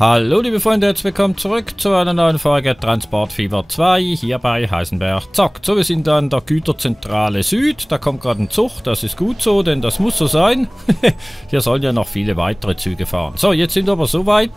Hallo liebe Freunde, herzlich willkommen zurück zu einer neuen Folge Transportfieber 2 hier bei Heisenberg Zock. So, wir sind an der Güterzentrale Süd, da kommt gerade ein Zug, das ist gut so, denn das muss so sein. hier sollen ja noch viele weitere Züge fahren. So, jetzt sind wir aber so weit,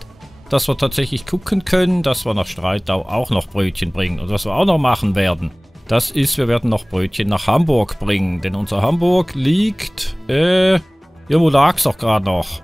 dass wir tatsächlich gucken können, dass wir nach Streitau auch noch Brötchen bringen. Und was wir auch noch machen werden, das ist, wir werden noch Brötchen nach Hamburg bringen. Denn unser Hamburg liegt, äh, irgendwo lag es doch gerade noch.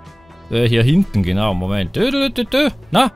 Äh, hier hinten, genau. Moment. Dö, dö, dö, dö. Na?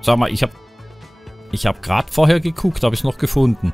Sag mal, ich hab... Ich hab gerade vorher geguckt, habe ich es noch gefunden.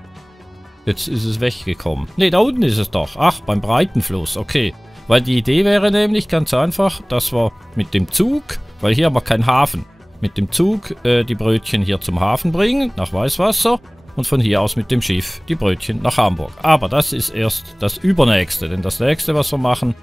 Jetzt ist es weggekommen. Ne, da unten ist es doch. Ach, beim Breitenfluss. Okay. Weil die Idee wäre nämlich ganz einfach, dass wir mit dem Zug, weil hier haben wir keinen Hafen, mit dem Zug äh, die Brötchen hier zum Hafen bringen, nach Weißwasser. Und von hier aus mit dem Schiff die Brötchen nach Hamburg. Aber das ist erst das Übernächste. Denn das nächste, was wir machen,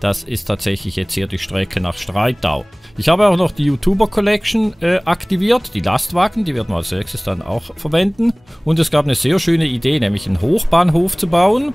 das ist tatsächlich jetzt hier die Strecke nach Streitau. Ich habe auch noch die YouTuber Collection äh, aktiviert, die Lastwagen, die werden wir als nächstes dann auch verwenden. Und es gab eine sehr schöne Idee, nämlich einen Hochbahnhof zu bauen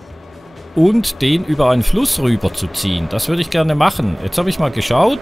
und den über einen Fluss rüber zu ziehen. Das würde ich gerne machen. Jetzt habe ich mal geschaut.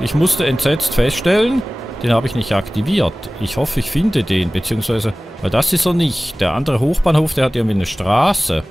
Ich musste entsetzt feststellen, den habe ich nicht aktiviert. Ich hoffe, ich finde den, beziehungsweise, weil das ist er nicht. Der andere Hochbahnhof, der hat irgendwie eine Straße.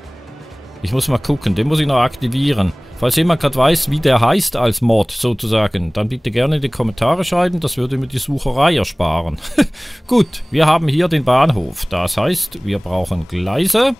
Ich muss mal gucken, den muss ich noch aktivieren. Falls jemand gerade weiß, wie der heißt als Mod sozusagen, dann bitte gerne in die Kommentare schreiben, das würde mir die Sucherei ersparen. Gut, wir haben hier den Bahnhof. Das heißt, wir brauchen Gleise.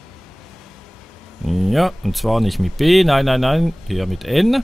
Ja, und zwar nicht mit B, nein, nein, nein, hier mit N.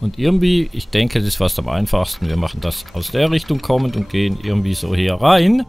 Und irgendwie, ich denke, das ist fast am einfachsten. Wir machen das aus der Richtung kommend und gehen irgendwie so hier rein.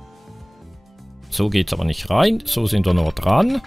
So geht es aber nicht rein, so sind wir nur dran.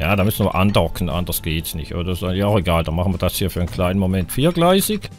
Ja, da müssen wir andocken, anders geht's nicht. Oder so, ja, egal, dann machen wir das hier für einen kleinen Moment viergleisig.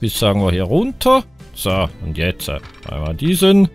Bis sagen wir hier runter. So, und jetzt äh, einmal diesen.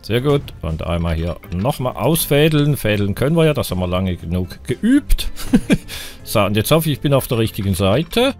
Sehr gut. Und einmal hier nochmal ausfädeln. Fädeln können wir ja, das haben wir lange genug geübt. so, und jetzt hoffe ich, ich bin auf der richtigen Seite.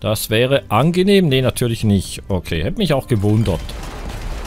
Das wäre angenehm. Ne, natürlich nicht. Okay, hätte mich auch gewundert.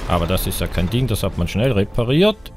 Aber das ist ja kein Ding, das hat man schnell repariert.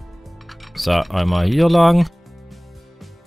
So, einmal hier lang.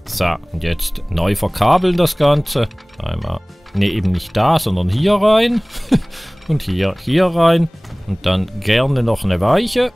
So, und jetzt neu verkabeln das Ganze. Einmal, ne, eben nicht da, sondern hier rein. und hier, hier rein. Und dann gerne noch eine Weiche.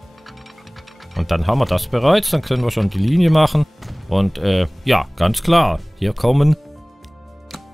Und dann haben wir das bereits. Dann können wir schon die Linie machen. Und äh, ja, ganz klar. Hier kommen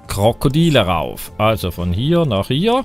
Krokodile rauf. Also von hier nach hier.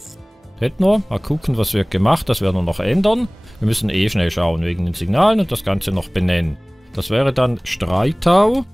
Hätten wir. Mal gucken, was wird gemacht. Das werden wir noch ändern. Wir müssen eh schnell schauen wegen den Signalen und das Ganze noch benennen. Das wäre dann Streitau.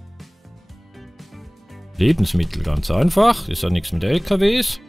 Lebensmittel, ganz einfach. Ist ja nichts mit LKWs.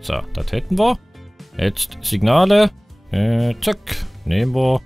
So, das hätten wir. Jetzt Signale. Äh, zack. Nehmen wir.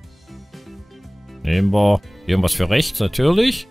Nehmen wir. Irgendwas für rechts natürlich.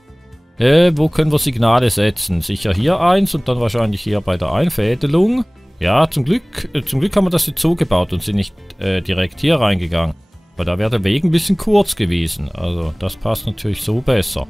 Äh, wo können wir Signale setzen? Sicher hier eins und dann wahrscheinlich hier bei der Einfädelung. Ja, zum Glück, äh, zum Glück haben wir das jetzt so gebaut und sind nicht äh, direkt hier reingegangen. Weil da wäre der Weg ein bisschen kurz gewesen. Also das passt natürlich so besser.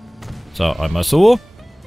So, einmal so.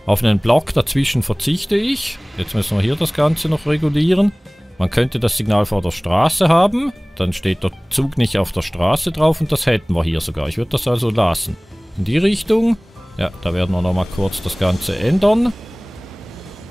Auf einen Block dazwischen verzichte ich. Jetzt müssen wir hier das Ganze noch regulieren. Man könnte das Signal vor der Straße haben. Dann steht der Zug nicht auf der Straße drauf und das hätten wir hier sogar. Ich würde das also lassen. In die Richtung. Ja, da werden wir nochmal kurz das Ganze ändern.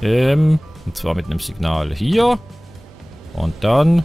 Ähm, und zwar mit einem Signal hier. Und dann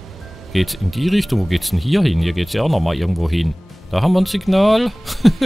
geht es in die Richtung. Wo geht es denn hier hin? Hier geht es ja auch nochmal irgendwo hin. Da haben wir ein Signal.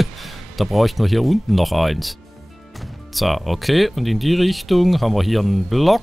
da ich nur hier unten noch eins. So, okay. Und in die Richtung haben wir hier einen Block.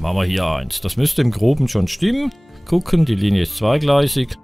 Machen wir hier eins. Das müsste im Groben schon stimmen. Gucken, die Linie ist zweigleisig.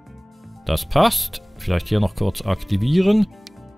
Das passt. Vielleicht hier noch kurz aktivieren.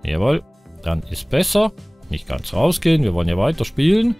Jawohl. Dann ist besser. Nicht ganz rausgehen. Wir wollen ja weiterspielen.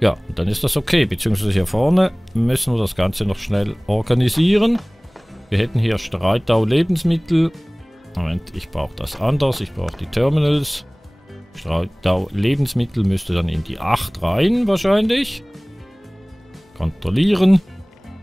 Ja, und dann ist das okay. Beziehungsweise hier vorne müssen wir das Ganze noch schnell organisieren. Wir hätten hier Streitau Lebensmittel. Moment, ich brauche das anders. Ich brauche die Terminals. Lebensmittel müsste dann in die 8 rein wahrscheinlich. Kontrollieren.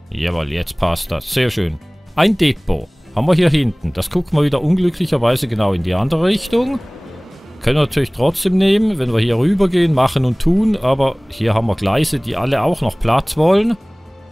Jawohl, jetzt passt das. Sehr schön. Ein Depot haben wir hier hinten. Das gucken wir wieder unglücklicherweise genau in die andere Richtung. Können wir natürlich trotzdem nehmen, wenn wir hier rüber gehen, machen und tun. Aber hier haben wir Gleise, die alle auch noch Platz wollen.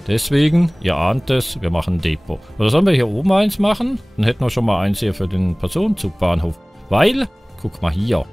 Deswegen, ihr ahnt es, wir machen ein Depot. Oder sollen wir hier oben eins machen? Dann hätten wir schon mal eins hier für den Personenzugbahnhof. Weil, guck mal hier.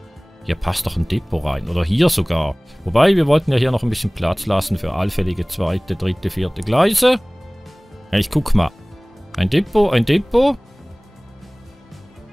Hier passt doch ein Depot rein. Oder hier sogar. Wobei, wir wollten ja hier noch ein bisschen Platz lassen für allfällige zweite, dritte, vierte Gleise. Ja, ich guck mal. Ein Depot, ein Depot.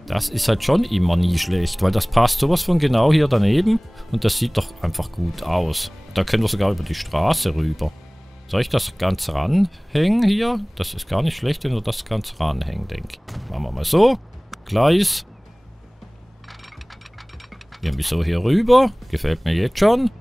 Das ist halt schon immer nie schlecht, weil das passt sowas von genau hier daneben und das sieht doch einfach gut aus. Da können wir sogar über die Straße rüber. Soll ich das ganz ranhängen hier? Das ist gar nicht schlecht, wenn wir das ganz ranhängen, denke ich. Machen wir mal so. Gleis. Irgendwie so hier rüber. Gefällt mir jetzt schon.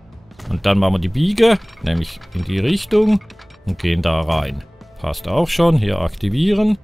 Und dann machen wir die Biege, nämlich in die Richtung und gehen da rein. Passt auch schon. Hier aktivieren.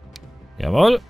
Jawohl.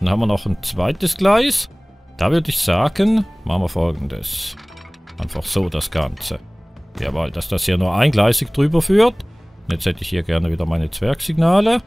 Dann haben wir noch ein zweites Gleis. Da würde ich sagen, machen wir folgendes. Einfach so das Ganze. Jawohl, dass das hier nur eingleisig drüber führt. Jetzt hätte ich hier gerne wieder meine Zwergsignale.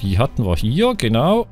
Die hatten wir hier, genau.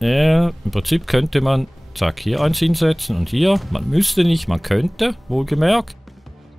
Äh, Im Prinzip könnte man, zack, hier eins hinsetzen und hier. Man müsste nicht, man könnte, wohlgemerkt.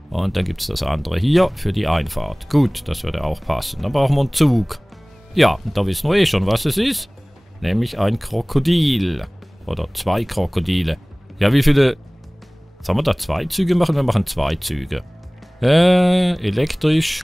Und dann gibt es das andere hier für die Einfahrt. Gut, das würde auch passen. Dann brauchen wir einen Zug. Ja, und da wissen wir eh schon, was es ist. Nämlich ein Krokodil. Oder zwei Krokodile. Ja, wie viele... Sollen wir da zwei Züge machen? Wir machen zwei Züge. Äh, elektrisch.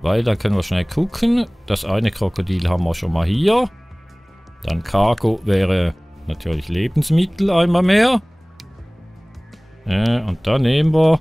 Weil da können wir schnell gucken. Das eine Krokodil haben wir schon mal hier. Dann Cargo wäre natürlich Lebensmittel einmal mehr. Äh, und dann nehmen wir...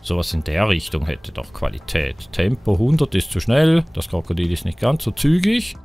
Sowas in der Richtung hätte doch Qualität. Tempo 100 ist zu schnell. Das Krokodil ist nicht ganz so zügig.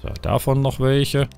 So, davon noch welche.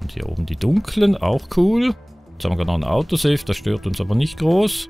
Und hier oben die dunklen, auch cool. Jetzt haben wir noch ein Autosave, das stört uns aber nicht groß.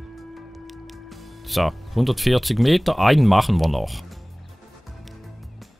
So, 140 Meter, einen machen wir noch.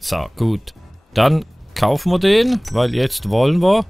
So, gut. Dann kaufen wir den, weil jetzt wollen wir,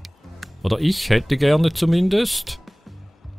oder ich hätte gerne zumindest,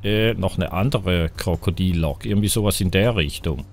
äh, noch eine andere Krokodillok. Irgendwie sowas in der Richtung.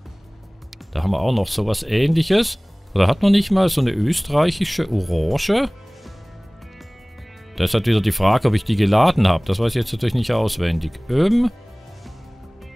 Da haben wir auch noch sowas ähnliches. Oder hat man nicht mal so eine österreichische Orange? Das ist halt wieder die Frage, ob ich die geladen habe. Das weiß ich jetzt natürlich nicht auswendig. Ähm.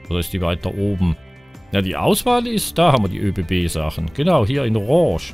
Oder ist die weiter oben? Ja, die Auswahl ist, da haben wir die ÖBB-Sachen. Genau, hier in Orange.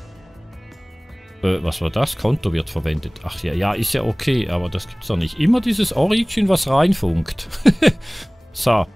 Äh, was war das? Konto wird verwendet. Ach ja, ja, ist ja okay, aber das gibt's doch nicht. Immer dieses Origin, was reinfunkt. so.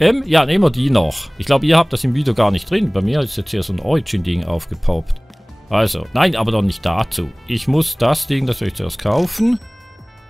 Ähm, ja, nehmen wir die noch. Ich glaube, ihr habt das im Video gar nicht drin. Bei mir ist jetzt hier so ein Origin-Ding aufgepoppt. Also, nein, aber doch nicht dazu. Ich muss das Ding, das will ich zuerst kaufen.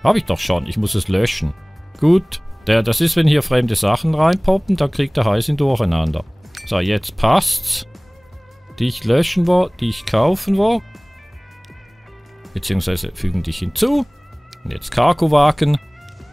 Habe ich doch schon. Ich muss es löschen. Gut. Der, das ist, wenn hier fremde Sachen reinpoppen, dann kriegt der Heiß in Durcheinander. So, jetzt passt's. Dich löschen wir, dich kaufen wir. Beziehungsweise fügen dich hinzu. Und jetzt Cargo-Wagen.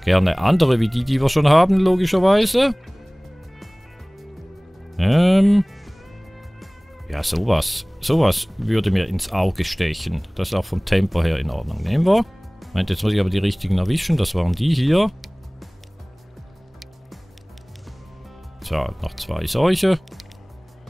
Gerne andere wie die, die wir schon haben, logischerweise. Ähm. Ja, sowas. Sowas würde mir ins Auge stechen. Das ist auch vom Tempo her in Ordnung. Nehmen wir. Meint, jetzt muss ich aber die richtigen erwischen. Das waren die hier. So, noch zwei solche.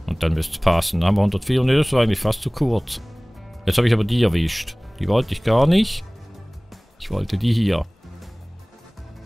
Und dann müsste es passen. Dann haben wir 104. Ne, das war eigentlich fast zu kurz. Jetzt habe ich aber die erwischt. Die wollte ich gar nicht. Ich wollte die hier.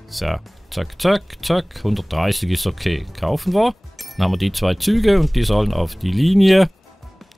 So, zack, zack, zack. 130 ist okay. Kaufen wir. Dann haben wir die zwei Züge und die sollen auf die Linie.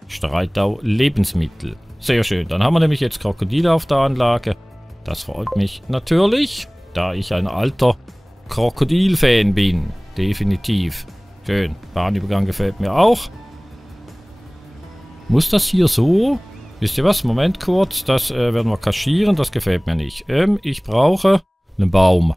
Streitau Lebensmittel. Sehr schön. Dann haben wir nämlich jetzt Krokodile auf der Anlage. Das freut mich natürlich, da ich ein alter Krokodil-Fan bin. Definitiv. Schön. Bahnübergang gefällt mir auch. Muss das hier so? Wisst ihr was? Moment kurz. Das äh, werden wir kaschieren. Das gefällt mir nicht. Ähm, ich brauche einen Baum.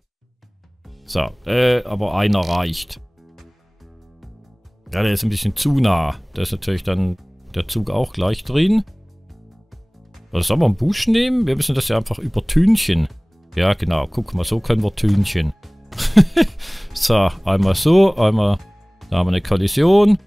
So, äh, aber einer reicht. Ja, der ist ein bisschen zu nah. Da ist natürlich dann der Zug auch gleich drin. Oder sollen wir einen Busch nehmen? Wir müssen das ja einfach übertünchen. Ja, genau. Guck mal, so können wir tünchen. so, einmal so, einmal... Da haben wir eine Kollision.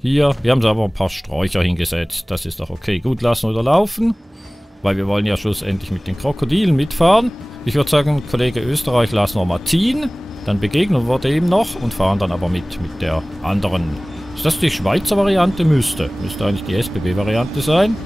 Hier, wir haben aber ein paar Sträucher hingesetzt. Das ist doch okay. Gut, lassen wieder laufen. Weil wir wollen ja schlussendlich mit den Krokodilen mitfahren. Ich würde sagen, Kollege Österreich lassen wir mal ziehen. Dann begegnen wir dem noch und fahren dann aber mit, mit der anderen. Ist das die Schweizer Variante? Müsste. Müsste eigentlich die SBB-Variante sein.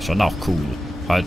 Schon auch cool. Halt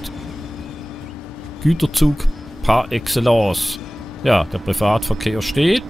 Güterzug par excellence. Ja, der Privatverkehr steht.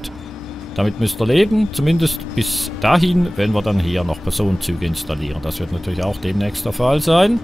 Damit müsst ihr leben, zumindest bis dahin, wenn wir dann hier noch Personenzüge installieren. Das wird natürlich auch demnächst der Fall sein.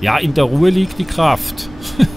Ja, in der Ruhe liegt die Kraft.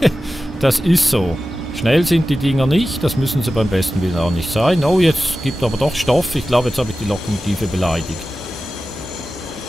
das ist so. Schnell sind die Dinger nicht, das müssen sie beim besten Willen auch nicht sein. Oh, jetzt gibt aber doch Stoff. Ich glaube, jetzt habe ich die Lokomotive beleidigt.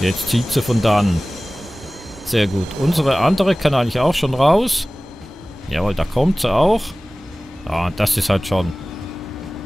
Jetzt zieht sie von dann. Sehr gut. Unsere andere kann eigentlich auch schon raus. Jawohl, da kommt sie auch. Ja, das ist halt schon...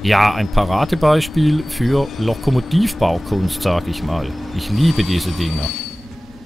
Ja, ein Paradebeispiel für Lokomotivbaukunst, sag ich mal. Ich liebe diese Dinger.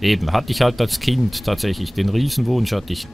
Eben, hatte ich halt als Kind tatsächlich den Riesenwunsch, hatte ich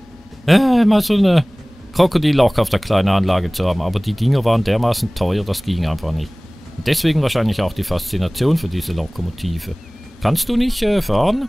äh, mal so eine Krokodillok auf der kleinen Anlage zu haben. Aber die Dinger waren dermaßen teuer, das ging einfach nicht. Und deswegen wahrscheinlich auch die Faszination für diese Lokomotive. Kannst du nicht äh, fahren?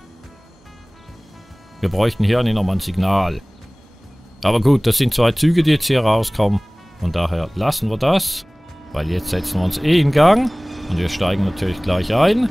Wir bräuchten hier nochmal ein Signal. Aber gut, das sind zwei Züge, die jetzt hier rauskommen. Von daher lassen wir das. Weil jetzt setzen wir uns eh in Gang. Und wir steigen natürlich gleich ein.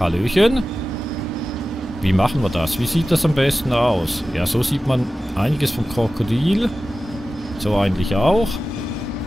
Hallöchen. Wie machen wir das? Wie sieht das am besten aus? Ja, so sieht man einiges vom Krokodil. So eigentlich auch.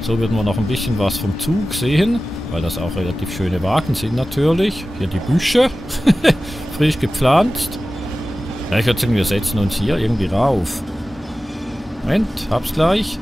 So würden wir noch ein bisschen was vom Zug sehen. Weil das auch relativ schöne Wagen sind natürlich. Hier die Büsche. Frisch gepflanzt. Ja, ich würde sagen, wir setzen uns hier irgendwie rauf. Moment, hab's gleich.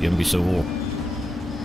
Irgendwie so.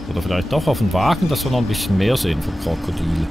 Oder vielleicht doch auf den Wagen, dass wir noch ein bisschen mehr sehen vom Krokodil.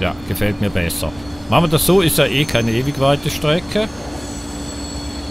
Ja, gefällt mir besser. Machen wir das so, ist ja eh keine ewig weite Strecke.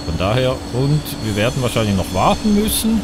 Von daher, und wir werden wahrscheinlich noch warten müssen.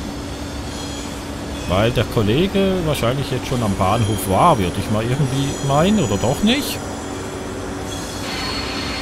Weil der Kollege wahrscheinlich jetzt schon am Bahnhof war, würde ich mal irgendwie meinen, oder doch nicht?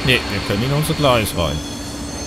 Ne, wir können in unser Gleis rein.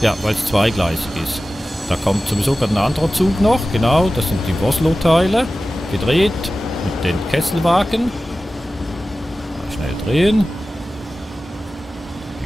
Ja, weil es zweigleisig ist. Da kommt sowieso gerade ein anderer Zug noch. Genau, das sind die Voslo-Teile. Gedreht mit den Kesselwagen. Mal schnell drehen.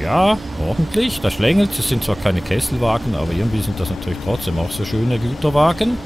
Ja, ordentlich. Da schlängelt es. sind zwar keine Kesselwagen, aber irgendwie sind das natürlich trotzdem auch so schöne Güterwagen.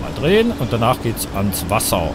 Mal drehen und danach geht es ans Wasser.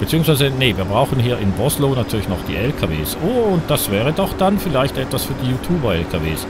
Beziehungsweise, nee, wir brauchen hier in Boslo natürlich noch die LKWs. Oh, und das wäre doch dann vielleicht etwas für die YouTuber-LKWs.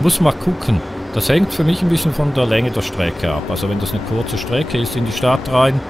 Muss mal gucken. Das hängt für mich ein bisschen von der Länge der Strecke ab. Also wenn das eine kurze Strecke ist in die Stadt rein,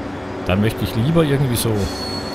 dann möchte ich lieber irgendwie so,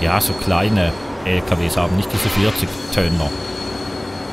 ja, so kleine LKWs haben, nicht diese 40-Tönner.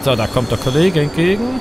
So, da kommt der Kollege entgegen.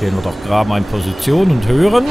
Gehen wir doch gerade mal in Position und hören.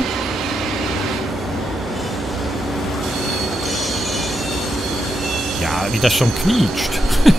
Ja, wie das schon quietscht.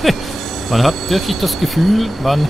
man hat wirklich das Gefühl, man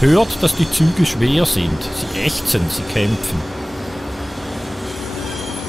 hört, dass die Züge schwer sind. Sie ächzen, sie kämpfen.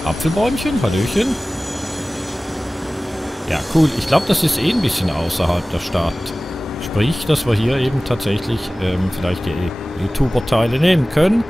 Apfelbäumchen, Hallöchen. Ja, cool. Ich glaube, das ist eh ein bisschen außerhalb der Stadt. Sprich, dass wir hier eben tatsächlich ähm, vielleicht die YouTuber-Teile nehmen können.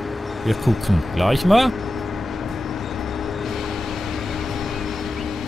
Wir gucken gleich mal.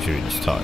Schönes Teil.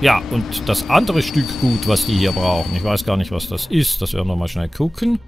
Ja, und das andere Stück Gut, was die hier brauchen. Ich weiß gar nicht, was das ist. Das werden wir mal schnell gucken.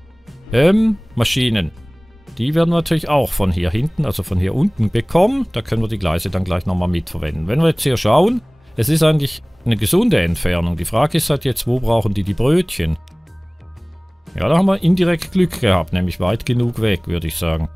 Ähm, Maschinen. Die werden wir natürlich auch von hier hinten, also von hier unten bekommen. Da können wir die Gleise dann gleich nochmal mitverwenden. Wenn wir jetzt hier schauen, es ist eigentlich eine gesunde Entfernung. Die Frage ist halt jetzt, wo brauchen die die Brötchen? Ja, da haben wir indirekt Glück gehabt, nämlich weit genug weg, würde ich sagen.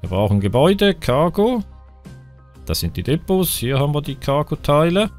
Wir brauchen Gebäude, Cargo. Das sind die Depots. Hier haben wir die Cargo-Teile.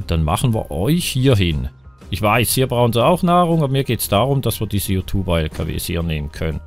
Und dann machen wir euch hier hin. Ich weiß, hier brauchen sie auch Nahrung, aber mir geht es darum, dass wir diese YouTuber-LKWs hier nehmen können.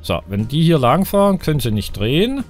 So, wenn die hier langfahren, können sie nicht drehen.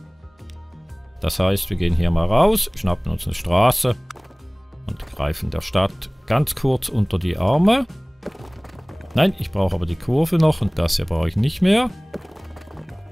Das heißt, wir gehen hier mal raus, schnappen uns eine Straße greifen der Stadt ganz kurz unter die Arme. Nein, ich brauche aber die Kurve noch und das hier brauche ich nicht mehr.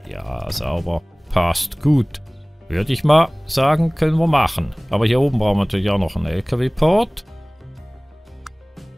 Ja, sauber. Passt. Gut. Würde ich mal sagen, können wir machen. Aber hier oben brauchen wir natürlich auch noch einen LKW-Port.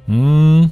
Hm,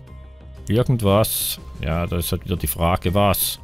irgendwas. Ja, da ist halt wieder die Frage, was.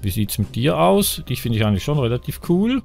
Wie sieht es mit dir aus? Dich finde ich eigentlich schon relativ cool.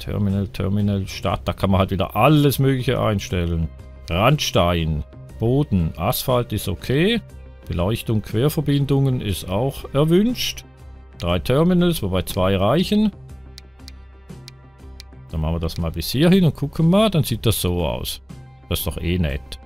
Terminal, Terminal, Stadt. Da kann man halt wieder alles mögliche einstellen. Randstein, Boden, Asphalt ist okay. Beleuchtung, Querverbindungen ist auch erwünscht. Drei Terminals, wobei zwei reichen. Dann machen wir das mal bis hierhin und gucken mal. Dann sieht das so aus. Das ist doch eh nett.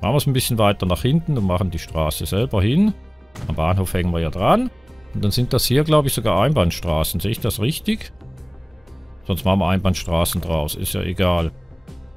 Machen wir es ein bisschen weiter nach hinten und machen die Straße selber hin. Am Bahnhof hängen wir ja dran. Und dann sind das hier, glaube ich, sogar Einbahnstraßen. Sehe ich das richtig? Sonst machen wir Einbahnstraßen draus. Ist ja egal.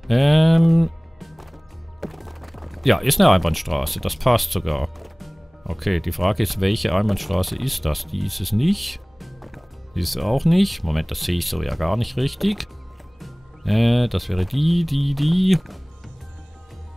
Ähm... Ja, ist eine Einbahnstraße. Das passt sogar. Okay, die Frage ist, welche Einbahnstraße ist das? Die ist es nicht. Die ist auch nicht. Moment, das sehe ich so ja gar nicht richtig. Äh, das wäre die, die, die.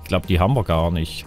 Ich glaube, die haben wir gar nicht.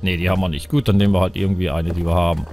Ne, die haben wir nicht. Gut, dann nehmen wir halt irgendwie eine, die wir haben.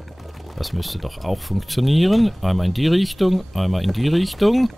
Das müsste doch auch funktionieren. Einmal in die Richtung, einmal in die Richtung.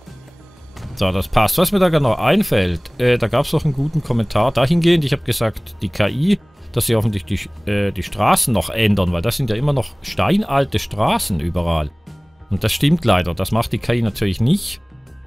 So, das passt. Was mir da noch einfällt, äh, da gab es noch einen guten Kommentar dahingehend. Ich habe gesagt, die KI, dass sie hoffentlich die, äh, die Straßen noch ändern, weil das sind ja immer noch steinalte Straßen überall. Und das stimmt leider. Das macht die KI natürlich nicht,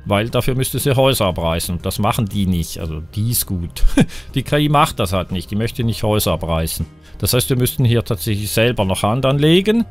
weil dafür müsste sie Häuser abreißen. Und das machen die nicht. Also die ist gut. die KI macht das halt nicht. Die möchte nicht Häuser abreißen. Das heißt, wir müssten hier tatsächlich selber noch Hand anlegen.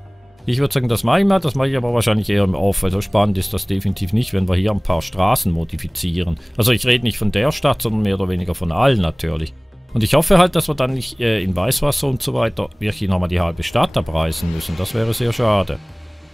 Ich würde sagen, das mache ich mal. Das mache ich aber wahrscheinlich eher im Off, weil so spannend ist das definitiv nicht, wenn wir hier ein paar Straßen modifizieren. Also ich rede nicht von der Stadt, sondern mehr oder weniger von allen natürlich. Und ich hoffe halt, dass wir dann nicht äh, in Weißwasser und so weiter wirklich nochmal die halbe Stadt abreißen müssen. Das wäre sehr schade.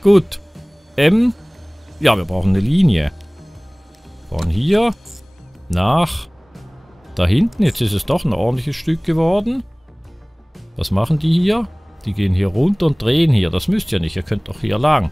Gut. M. Ja, wir brauchen eine Linie. Von hier nach da hinten. Jetzt ist es doch ein ordentliches Stück geworden. Was machen die hier? Die gehen hier runter und drehen hier. Das müsst ihr nicht. Ihr könnt doch hier lang.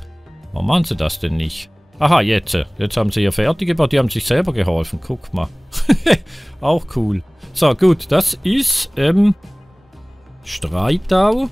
Warum machen sie das denn nicht? Aha, jetzt. Jetzt haben sie hier fertig gebaut. Die haben sich selber geholfen. Guck mal. Auch cool. So, gut. Das ist ähm, Streitau.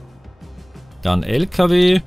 Dann LKW.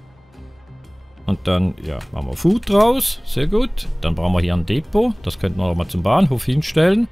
Und dann, ja, machen wir Food draus. Sehr gut. Dann brauchen wir hier ein Depot. Das könnten wir auch mal zum Bahnhof hinstellen.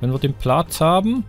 Wenn wir den Platz haben.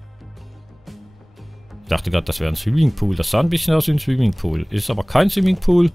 Dachte gerade, das wäre ein Swimmingpool. Das sah ein bisschen aus wie ein Swimmingpool. Ist aber kein Swimmingpool.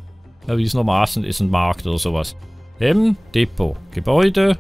Ja, wie es normalerweise ist, ein Markt oder sowas. M, Depot, Gebäude.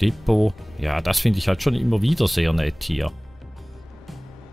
Depot. Ja, das finde ich halt schon immer wieder sehr nett hier.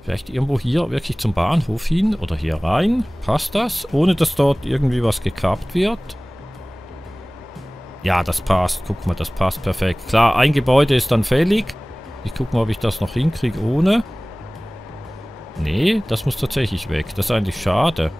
Vielleicht irgendwo hier wirklich zum Bahnhof hin oder hier rein. Passt das? Ohne dass dort irgendwie was gekappt wird. Ja, das passt. Guck mal, das passt perfekt. Klar, ein Gebäude ist dann fällig. Ich gucke mal, ob ich das noch hinkriege ohne. Nee, das muss tatsächlich weg. Das ist eigentlich schade.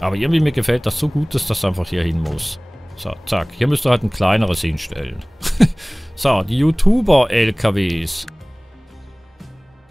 Aber irgendwie mir gefällt das so gut, dass das einfach hier hin muss. So, zack. Hier müsst ihr halt ein kleineres hinstellen. so, die YouTuber-LKWs.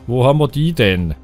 Wo haben wir die denn?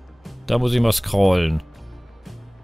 Da muss ich mal scrollen.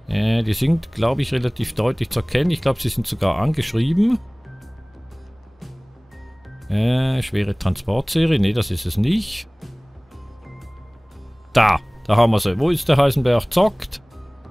Äh, die sind, glaube ich, relativ deutlich zu erkennen. Ich glaube, sie sind sogar angeschrieben. Äh, schwere Transportserie. Ne, das ist es nicht. Da, da haben wir sie. Wo ist der Heisenberg? Zockt.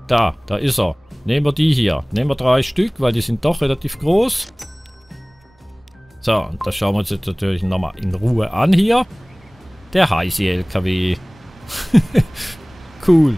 Da, da ist er. Nehmen wir die hier. Nehmen wir drei Stück, weil die sind doch relativ groß. So, und das schauen wir uns jetzt natürlich nochmal in Ruhe an hier. Der heiße LKW. cool.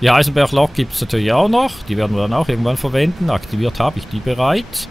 Die Heisenberg-Lok gibt es natürlich auch noch. Die werden wir dann auch irgendwann verwenden. Aktiviert habe ich die bereits.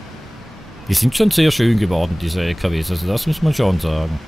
Die sind schon sehr schön geworden, diese LKWs. Also das muss man schon sagen.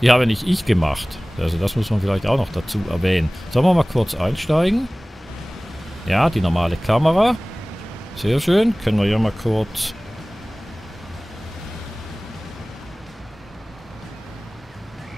Die habe nicht ich gemacht. Also das muss man vielleicht auch noch dazu erwähnen. Sollen wir mal kurz einsteigen? Ja, die normale Kamera. Sehr schön. Können wir ja mal kurz...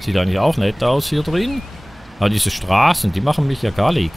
Sieht eigentlich auch nett aus hier drin. Aber diese Straßen, die machen mich ja gallig.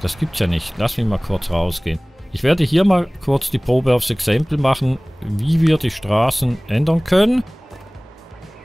Das gibt's ja nicht. Lass mich mal kurz rausgehen. Ich werde hier mal kurz die Probe aufs Exempel machen, wie wir die Straßen ändern können.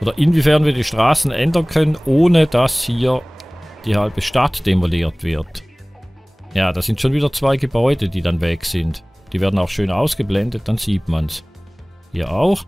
Oder inwiefern wir die Straßen ändern können, ohne dass hier die halbe Stadt demoliert wird. Ja, das sind schon wieder zwei Gebäude, die dann weg sind. Die werden auch schön ausgeblendet, dann sieht man es. Hier auch.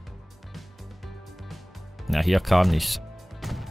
Na, hier kann ich's.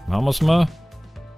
Machen wir es mal.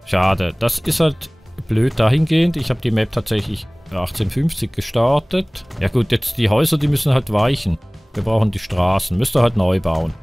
Schade. Das ist halt blöd dahingehend. Ich habe die Map tatsächlich 1850 gestartet. Ja gut, jetzt die Häuser, die müssen halt weichen. Wir brauchen die Straßen. Müsste halt neu bauen.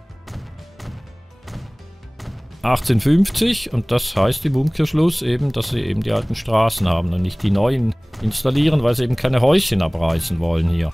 1850 und das heißt im Umkehrschluss eben, dass sie eben die alten Straßen haben und nicht die neuen installieren, weil sie eben keine Häuschen abreißen wollen hier.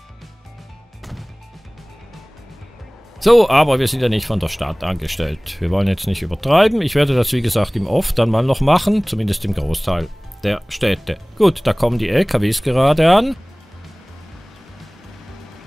So, aber wir sind ja nicht von der Stadt angestellt. Wir wollen jetzt nicht übertreiben. Ich werde das wie gesagt im Off dann mal noch machen, zumindest im Großteil der Städte. Gut, da kommen die LKWs gerade an.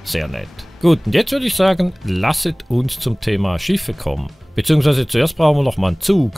Sehr nett. Gut, und jetzt würde ich sagen, lasset uns zum Thema Schiffe kommen. Beziehungsweise zuerst brauchen wir noch mal einen Zug.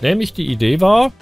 Nämlich die Idee war,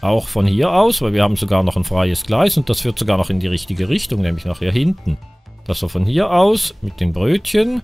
auch von hier aus, weil wir haben sogar noch ein freies Gleis und das führt sogar noch in die richtige Richtung, nämlich nach hier hinten. Dass wir von hier aus mit den Brötchen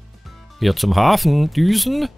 hier zum Hafen düsen.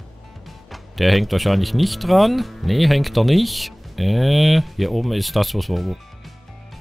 Der hängt wahrscheinlich nicht dran. Ne, hängt er nicht. Äh, hier oben ist das, was wir,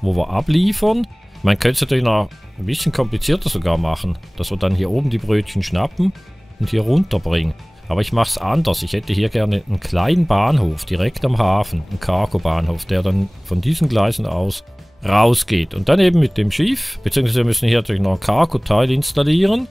wo wir abliefern. Man könnte es natürlich noch ein bisschen komplizierter sogar machen. Dass wir dann hier oben die Brötchen schnappen und hier runterbringen. Aber ich mache es anders. Ich hätte hier gerne einen kleinen Bahnhof direkt am Hafen. Einen Cargo-Bahnhof, der dann von diesen Gleisen aus rausgeht. Und dann eben mit dem Schiff, beziehungsweise wir müssen hier natürlich noch ein Cargo-Teil installieren.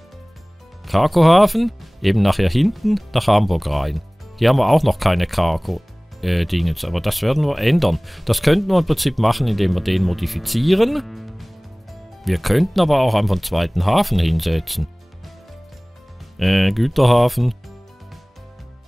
Cargo-Hafen, eben nachher hinten nach Hamburg rein. Hier haben wir auch noch keine Cargo-Dingens, äh, aber das werden wir ändern. Das könnten wir im Prinzip machen, indem wir den modifizieren. Wir könnten aber auch einfach einen zweiten Hafen hinsetzen. Äh, Güterhafen.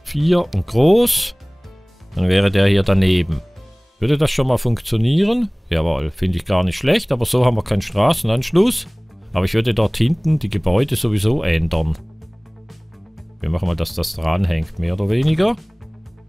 4 und groß. Dann wäre der hier daneben. Würde das schon mal funktionieren? Jawohl, finde ich gar nicht schlecht, aber so haben wir keinen Straßenanschluss. Aber ich würde dort hinten die Gebäude sowieso ändern. Wir machen mal, dass das dranhängt, mehr oder weniger.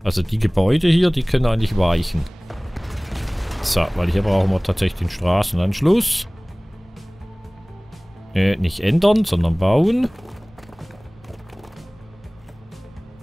Also die Gebäude hier, die können eigentlich weichen. So, weil hier brauchen wir tatsächlich den Straßenanschluss. Äh, nicht ändern, sondern bauen.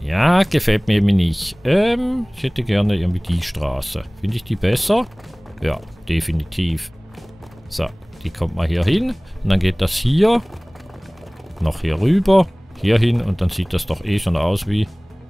Ja, gefällt mir irgendwie nicht. Ähm, ich hätte gerne irgendwie die Straße. Finde ich die besser? Ja, definitiv. So, die kommt mal hier hin. Und dann geht das hier. Noch hier rüber. Hier hin. Und dann sieht das doch eh schon aus wie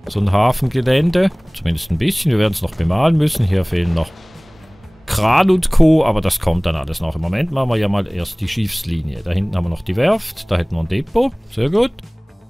so ein Hafengelände. Zumindest ein bisschen. Wir werden es noch bemalen müssen. Hier fehlen noch Kran und Co. Aber das kommt dann alles noch. Im Moment machen wir ja mal erst die Schiffslinie. Da hinten haben wir noch die Werft. Da hätten wir ein Depot. Sehr gut.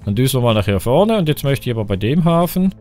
Dann düsen wir mal nach hier vorne. Und jetzt möchte ich aber bei dem Hafen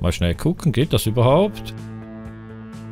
mal schnell gucken. Geht das überhaupt?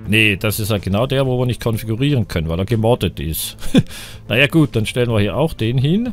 Nee, das ist ja genau der, wo wir nicht konfigurieren können, weil er gemoddet ist. naja gut, dann stellen wir hier auch den hin.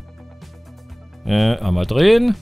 Äh, einmal drehen.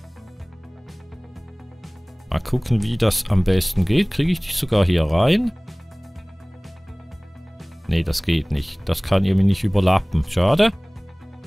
Mal gucken, wie das am besten geht. Kriege ich dich sogar hier rein? Nee, das geht nicht. Das kann irgendwie nicht überlappen. Schade.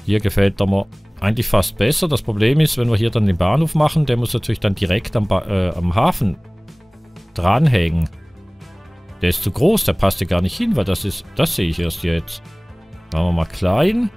Hier gefällt er mir eigentlich fast besser. Das Problem ist, wenn wir hier dann den Bahnhof machen, der muss natürlich dann direkt am, äh, am Hafen dranhängen. Der ist zu groß, der passt hier gar nicht hin, weil das ist, das sehe ich erst jetzt. Machen wir mal klein.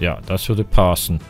Ja, das würde passen.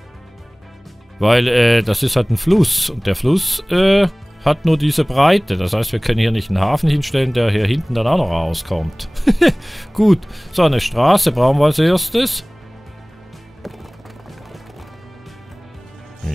Weil, äh, das ist halt ein Fluss. Und der Fluss, äh, hat nur diese Breite. Das heißt, wir können hier nicht einen Hafen hinstellen, der hier hinten dann auch noch rauskommt. Gut. So, eine Straße brauchen wir als erstes.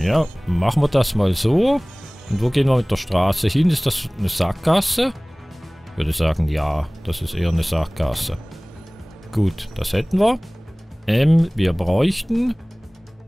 Ja, machen wir das mal so. Und wo gehen wir mit der Straße hin? Ist das eine Sackgasse? Ich würde sagen, ja. Das ist eher eine Sackgasse. Gut, das hätten wir. Ähm, wir bräuchten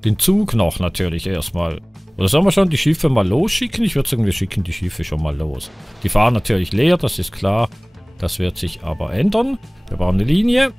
den Zug noch natürlich erstmal. Oder sollen wir schon die Schiffe mal losschicken? Ich würde sagen, wir schicken die Schiffe schon mal los. Die fahren natürlich leer, das ist klar. Das wird sich aber ändern. Wir bauen eine Linie.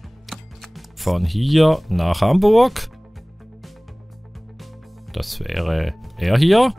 Von hier nach Hamburg. Das wäre er hier.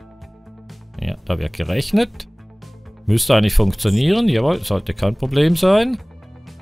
Ja, da wird gerechnet. Müsste eigentlich funktionieren. Jawohl, sollte kein Problem sein.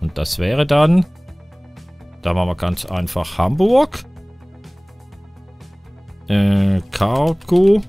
Und das wäre dann... Da machen wir ganz einfach Hamburg. Äh, Cargo.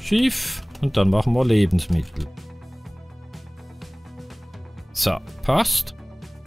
Schiff. Und dann machen wir Lebensmittel. So, passt.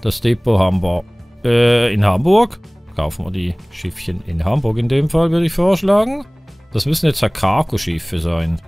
Das Depot haben wir äh, in Hamburg. Kaufen wir die Schiffchen in Hamburg in dem Fall, würde ich vorschlagen. Das müssen jetzt ja Cargo-Schiffe sein.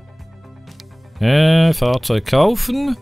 Äh, Fahrzeug kaufen.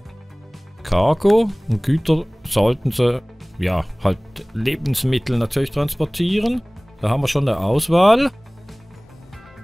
Cargo und Güter sollten sie, ja, halt Lebensmittel natürlich transportieren. Da haben wir schon eine Auswahl.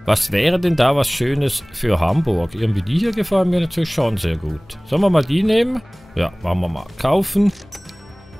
Was wäre denn da was Schönes für Hamburg? Irgendwie die hier gefallen mir natürlich schon sehr gut. Sollen wir mal die nehmen? Ja, machen wir mal. Kaufen.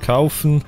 Kaufen.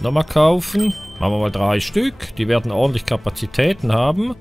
Nochmal kaufen. Machen wir mal drei Stück. Die werden ordentlich Kapazitäten haben.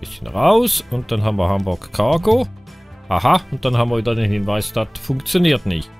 Bisschen raus. Und dann haben wir Hamburg Cargo. Aha. Und dann haben wir wieder den Hinweis, das funktioniert nicht.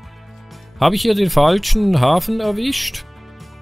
Habe ich hier den falschen Hafen erwischt?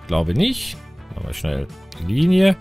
Glaube nicht. Machen wir schnell die Linie.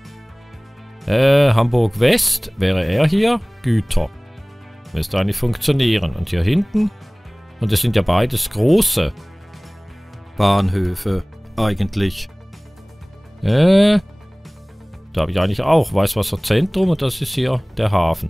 Äh, Hamburg West wäre er hier. Güter. Müsste eigentlich funktionieren. Und hier hinten. Und es sind ja beides große Bahnhöfe. Eigentlich. Äh. Da habe ich eigentlich auch Weißwasser Zentrum und das ist hier der Hafen.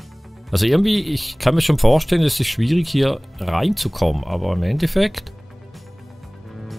Also irgendwie, ich kann mir schon vorstellen, es ist schwierig hier reinzukommen. Aber im Endeffekt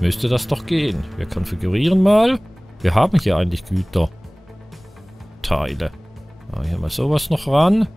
müsste das doch gehen. Wir konfigurieren mal. Wir haben hier eigentlich Güter. Teile. Ah, hier mal sowas noch ran.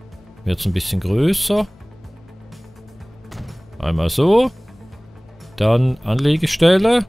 Wird es ein bisschen größer. Einmal so. Dann Anlegestelle.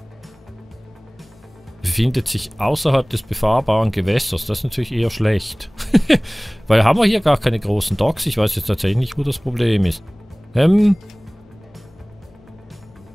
Befindet sich außerhalb des befahrbaren Gewässers. Das ist natürlich eher schlecht. Weil haben wir hier gar keine großen Docks. Ich weiß jetzt tatsächlich nicht, wo das Problem ist. Ähm.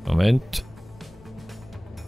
Moment.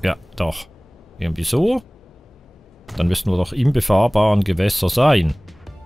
Ja, doch. Irgendwie so. Dann müssten wir doch im befahrbaren Gewässer sein.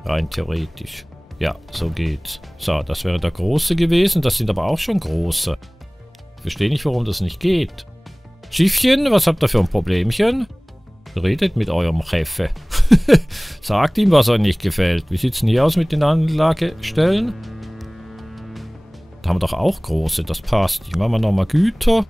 Rein theoretisch. Ja, so geht's. So, das wäre der große gewesen. Das sind aber auch schon große. Ich verstehe nicht, warum das nicht geht. Schiffchen, was habt ihr für ein Problemchen? Redet mit eurem Chefe. Sagt ihm, was euch nicht gefällt. Wie sieht's denn hier aus mit den Anlagestellen? Da haben wir doch auch große, das passt. Ich mache mal nochmal Güter.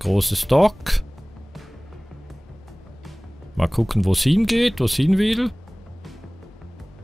Großes Dock. Mal gucken, wo es hingeht, wo es hin will.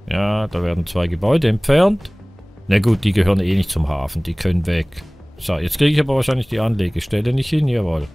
Ja, da werden zwei Gebäude entfernt. Na gut, die gehören eh nicht zum Hafen. Die können weg. So, jetzt kriege ich aber wahrscheinlich die Anlegestelle nicht hin. Jawohl.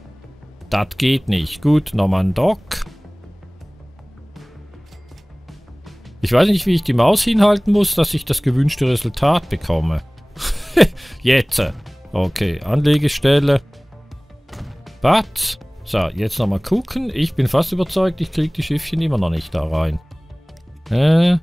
Das geht nicht. Gut, nochmal ein Dock. Ich weiß nicht, wie ich die Maus hinhalten muss, dass ich das gewünschte Resultat bekomme. jetzt. Okay, Anlegestelle. Bad. So, jetzt nochmal gucken. Ich bin fast überzeugt, ich kriege die Schiffchen immer noch nicht da rein. Äh,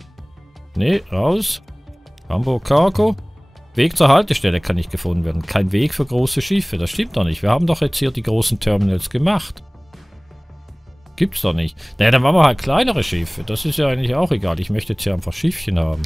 Ne, raus. Hamburg Cargo. Weg zur Haltestelle kann nicht gefunden werden. Kein Weg für große Schiffe. Das stimmt doch nicht. Wir haben doch jetzt hier die großen Terminals gemacht. Gibt's doch nicht. Naja, dann machen wir halt kleinere Schiffe. Das ist ja eigentlich auch egal. Ich möchte jetzt hier einfach Schiffchen haben.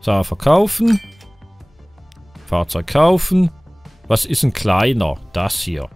So, verkaufen. Fahrzeug kaufen. Was ist ein kleiner? Das hier.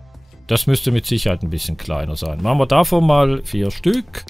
Das müsste mit Sicherheit ein bisschen kleiner sein. Machen wir davon mal vier Stück.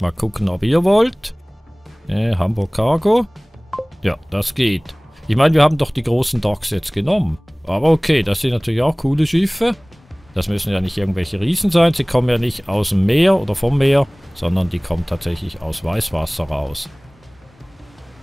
Mal gucken, ob ihr wollt. Äh, Hamburg Cargo. Ja, das geht. Ich meine, wir haben doch die großen Docks jetzt genommen. Aber okay, das sind natürlich auch coole Schiffe. Das müssen ja nicht irgendwelche Riesen sein. Sie kommen ja nicht aus dem Meer oder vom Meer, sondern die kommen tatsächlich aus Weißwasser raus.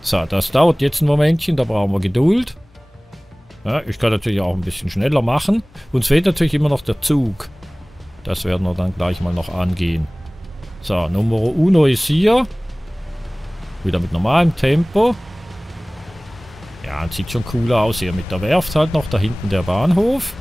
So, das dauert jetzt ein Momentchen, da brauchen wir Geduld. Ja, ich kann natürlich auch ein bisschen schneller machen. Uns fehlt natürlich immer noch der Zug. Das werden wir dann gleich mal noch angehen. So, Nummer Uno ist hier. Wieder mit normalem Tempo. Ja, sieht schon cool aus hier. Mit der Werft halt noch. Da hinten der Bahnhof.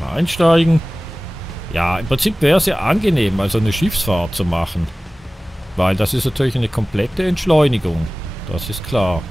Mal einsteigen. Ja, im Prinzip wäre es ja angenehm, also eine Schiffsfahrt zu machen. Weil das ist natürlich eine komplette Entschleunigung. Das ist klar.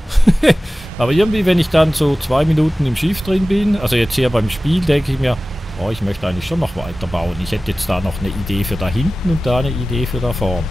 Aber irgendwie, wenn ich dann so zwei Minuten im Schiff drin bin, also jetzt hier beim Spiel, denke ich mir, oh, ich möchte eigentlich schon noch weiter bauen. Ich hätte jetzt da noch eine Idee für da hinten und da eine Idee für da vorne.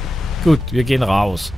Gut, wir gehen raus.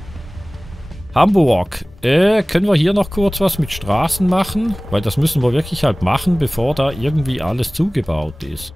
Hamburg. Äh, können wir hier noch kurz was mit Straßen machen? Weil das müssen wir wirklich halt machen, bevor da irgendwie alles zugebaut ist.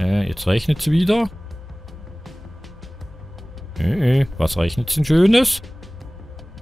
Äh, jetzt regnet es wieder. Äh, äh, was regnet es denn Schönes?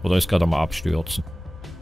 Oder ist gerade am Abstürzen?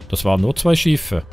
Das waren nur zwei Schiffe.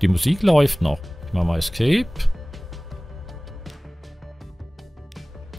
Die Musik läuft noch. Ich mach mal Escape.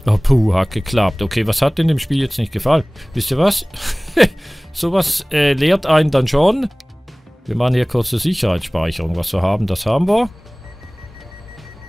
Oh, puh, hat geklappt. Okay, was hat denn dem Spiel jetzt nicht gefallen? Wisst ihr was? Sowas äh, lehrt einen dann schon. Wir machen hier kurze Sicherheitsspeicherung. Was wir haben, das haben wir.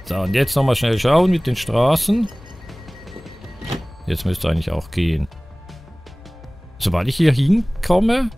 So, und jetzt nochmal schnell schauen mit den Straßen. Jetzt müsste eigentlich auch gehen. Sobald ich hier hinkomme,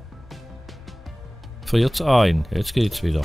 friert es ein. Jetzt geht's wieder.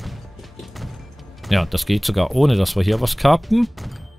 Ja, das geht sogar ohne, dass wir hier was kappen.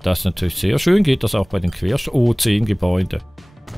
Das ist natürlich sehr schön. Geht das auch bei den Querst... Oh, 10 Gebäude.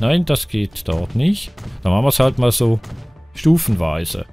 Nein, das geht dort nicht. Dann machen wir es halt mal so stufenweise.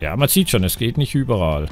Ja, man sieht schon, es geht nicht überall.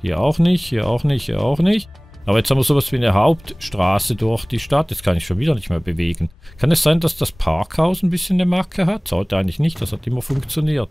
Hier auch nicht, hier auch nicht, hier auch nicht. Aber jetzt haben wir sowas wie eine Hauptstraße durch die Stadt. Jetzt kann ich schon wieder nicht mehr bewegen. Kann es sein, dass das Parkhaus ein bisschen eine Macke hat? Sollte eigentlich nicht, das hat immer funktioniert.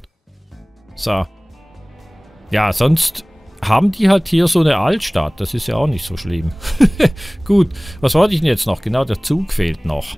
So. Ja, sonst haben die halt hier so eine Altstadt. Das ist ja auch nicht so schlimm. Gut, was wollte ich denn jetzt noch? Genau, der Zug fehlt noch.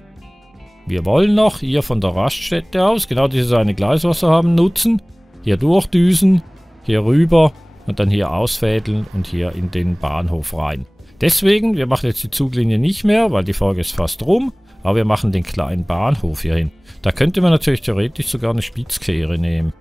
Wir wollen noch hier von der Raststätte aus, genau dieses eine Gleis, was wir haben, nutzen. Hier durchdüsen, hier rüber und dann hier ausfädeln und hier in den Bahnhof rein. Deswegen, wir machen jetzt die Zuglinie nicht mehr, weil die Folge ist fast rum. Aber wir machen den kleinen Bahnhof hier hin. Da könnte man natürlich theoretisch sogar eine Spitzkehre nehmen.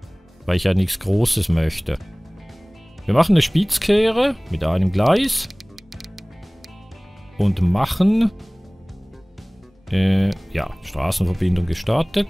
Weil ich ja nichts Großes möchte. Wir machen eine Spitzkehre mit einem Gleis. Und machen... Äh, ja, Straßenverbindung gestartet.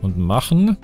Und machen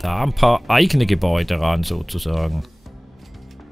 da ein paar eigene Gebäude ran, sozusagen.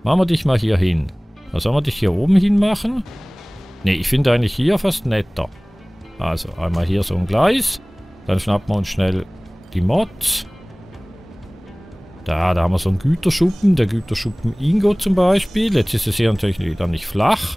Machen wir dich mal hier hin. Was sollen wir dich hier oben hin machen? Ne, ich finde eigentlich hier fast netter. Also, einmal hier so ein Gleis. Dann schnappen wir uns schnell die Mods. Da, da haben wir so einen Güterschuppen. Der Güterschuppen Ingo zum Beispiel. Jetzt ist es hier natürlich wieder nicht flach.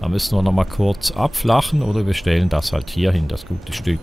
Da müssen wir nochmal kurz abflachen oder wir stellen das halt hier hin, das gute Stück.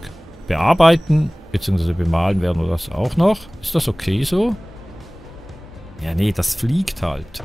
Bearbeiten bzw. bemalen werden wir das auch noch. Ist das okay so? Ja, nee, das fliegt halt.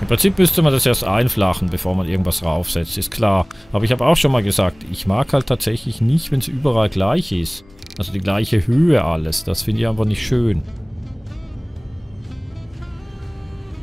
Im Prinzip müsste man das erst einflachen, bevor man irgendwas raufsetzt, ist klar. Aber ich habe auch schon mal gesagt, ich mag halt tatsächlich nicht, wenn es überall gleich ist. Also die gleiche Höhe alles. Das finde ich einfach nicht schön.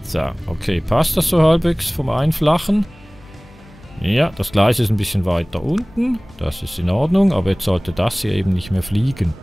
So, okay. Passt das so halbwegs vom Einflachen? Ja, das Gleis ist ein bisschen weiter unten. Das ist in Ordnung, aber jetzt sollte das hier eben nicht mehr fliegen.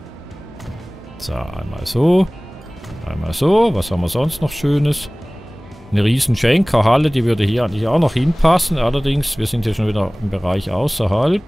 So, einmal so. Einmal so. Was haben wir sonst noch Schönes? Eine riesen Schenkerhalle, die würde hier eigentlich auch noch hinpassen. Allerdings, wir sind hier schon wieder im Bereich außerhalb.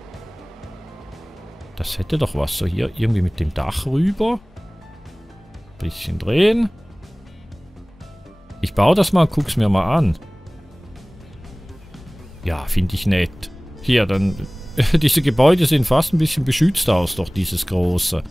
Das hätte doch was. So hier irgendwie mit dem Dach rüber. Bisschen drehen. Ich baue das mal guck's mir mal an. Ja, finde ich nett. Hier, dann... diese Gebäude sehen fast ein bisschen beschützt aus durch dieses große.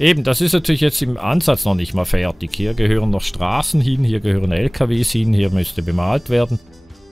Eben, das ist natürlich jetzt im Ansatz noch nicht mal fertig. Hier gehören noch Straßen hin, hier gehören LKWs hin, hier müsste bemalt werden.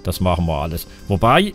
Das machen wir alles. Wobei,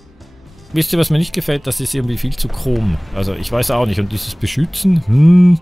wisst ihr, was mir nicht gefällt? Das ist irgendwie viel zu krumm. Also, ich weiß auch nicht. Und dieses Beschützen, hm...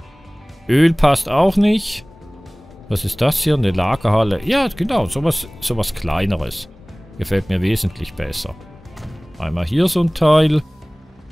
Öl passt auch nicht. Was ist das hier? Eine Lagerhalle. Ja, genau, sowas, sowas Kleineres. Gefällt mir wesentlich besser. Einmal hier so ein Teil.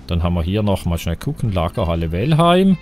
Dann haben wir hier noch mal schnell gucken. Lagerhalle Wellheim.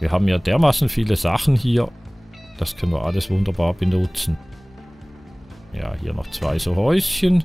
Wir haben ja dermaßen viele Sachen hier. Das können wir alles wunderbar benutzen. Ja, hier noch zwei so Häuschen.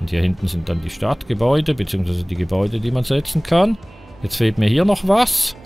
Und hier hinten sind dann die Stadtgebäude, beziehungsweise die Gebäude, die man setzen kann. Jetzt fehlt mir hier noch was.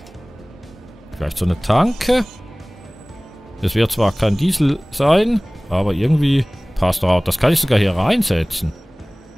Vielleicht so eine Tanke. Das wird zwar kein Diesel sein, aber irgendwie passt auch. Das kann ich sogar hier reinsetzen.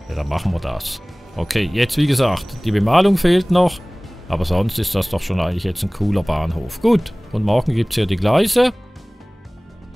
Ja, dann machen wir das. Okay, jetzt wie gesagt, die Bemalung fehlt noch. Aber sonst ist das doch schon eigentlich jetzt ein cooler Bahnhof. Gut, und morgen gibt es hier die Gleise.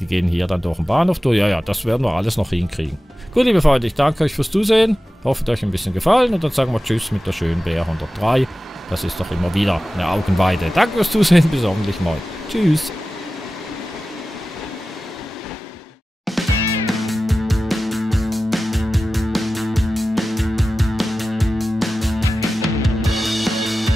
Die gehen hier dann durch den Bahnhof durch. Ja, ja, das werden wir alles noch hinkriegen. Gut, liebe Freunde, ich danke euch fürs Zusehen. Hoffe, euch ein bisschen gefallen. Und dann sagen wir Tschüss mit der schönen BR103. Das ist doch immer wieder eine Augenweide. Danke fürs Zusehen. Bis ordentlich mal. Tschüss.